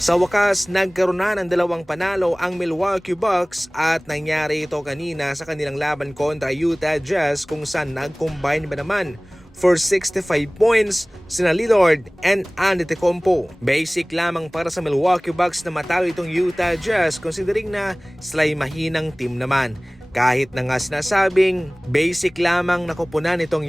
Sa wakas, nagkaroon na ng dalawang panalo ang Milwaukee Bucks at nangyari ito kanina sa kanilang laban kontra Utah Jazz kung saan nag-combine ba naman for 65 points sina Lillard and Antetokounmpo. Basic lamang para sa Milwaukee Bucks na matalo itong Utah Jazz considering na sila'y mahinang team naman. Kahit na nga sinasabing basic lamang nakupunan itong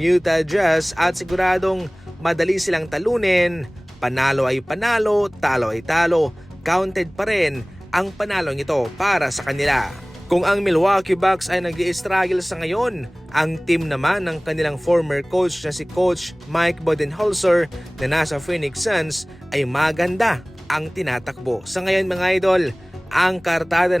Utah Jazz at siguradong madali silang talunin, panalo ay panalo, talo ay talo, counted pa rin ang panalong ito para sa kanila. Kung ang Milwaukee Bucks ay nag struggle sa ngayon, ang team naman ng kanilang former coach na si Coach Mike Budenholzer na nasa Phoenix Suns ay maganda ang tinatakbo. Sa ngayon mga idol, ang kartada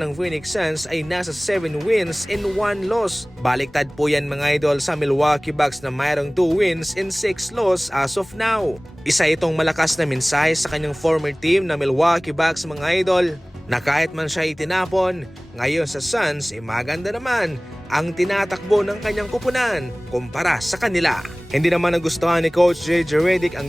ng Phoenix Suns ay nasa 7 wins and 1 loss. Baliktad po yan mga idol sa Milwaukee Bucks na mayroong 2 wins and 6 loss as of now. Isa itong malakas na mensahe sa kanyang former team na Milwaukee Bucks mga idol na kahit man siya itinapon, ngayon sa Suns ay maganda naman ang tinatakbo ng kanyang kupunan kumpara sa kanila. Hindi naman nagustuhan ni Coach JJ Redick ang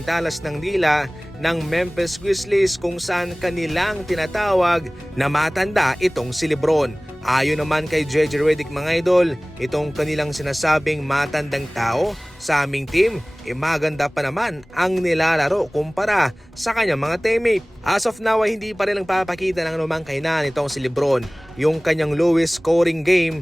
talas ng dila ng Memphis Grizzlies kung saan kanilang tinatawag na matanda itong si Lebron. Ayon naman kay JJ Redick mga idol, itong kanilang sinasabing matandang tao sa aming team, e maganda pa naman ang nilalaro kumpara sa kanyang mga teammate. As of now ay hindi pa rin nagpapakita ng anumang kainan itong si Lebron. Yung kanyang lowest scoring game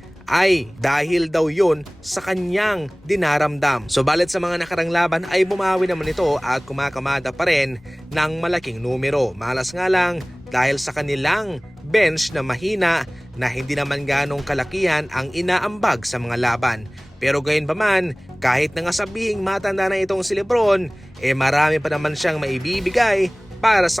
ay dahil daw yun sa kanyang dinaramdam. So balit sa mga nakarang laban ay bumawi naman ito at kumakamada pa rin ng malaking numero. Malas nga lang dahil sa kanilang bench na mahina na hindi naman ganong kalakihan ang inaambag sa mga laban. Pero gayon pa man, kahit na nga sabihing matanda na itong si Lebron, eh marami pa naman siyang maibibigay para sa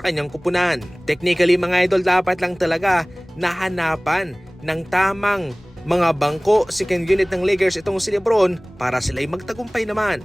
kanyang kupunan. Technically mga idol dapat lang talaga nahanapan ng tamang mga bangko second unit ng Lakers itong si Lebron para sila'y magtagumpay naman.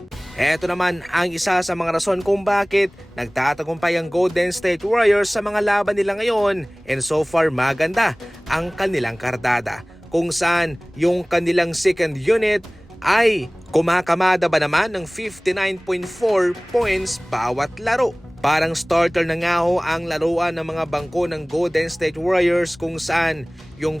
Ito naman ang isa sa mga rason kung bakit nagtatagumpay ang Golden State Warriors sa mga laban nila ngayon and so far maganda ang kanilang kardada kung saan yung kanilang second unit ay kumakamada ba naman ng 59.4 points bawat laro. Parang starter na nga ho ang laruan ng mga bangko ng Golden State Warriors kung saan yung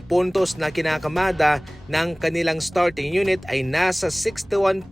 puntos na kinakamada ng kanilang starting unit ay nasa 61.8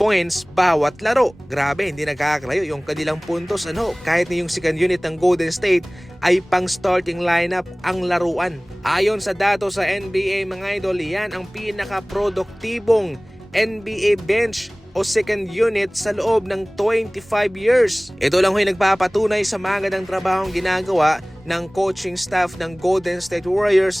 points bawat laro. Grabe, hindi nagkakalayo yung kanilang puntos ano. Kahit na yung second unit ng Golden State ay pang starting lineup ang laruan. Ayon sa dato sa NBA mga idol, yan ang pinaka-produktibong NBA bench o second unit sa loob ng 25 years. Ito lang ho yung nagpapatunay sa magandang trabahong ginagawa ng coaching staff ng Golden State Warriors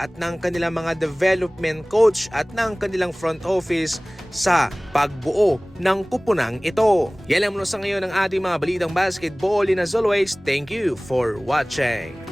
at ng kanilang mga development coach at ng kanilang front office sa pagbuo ng kupunang ito. Yan lang muna sa ngayon ang ating mga balitang basketball. And as always, thank you for watching.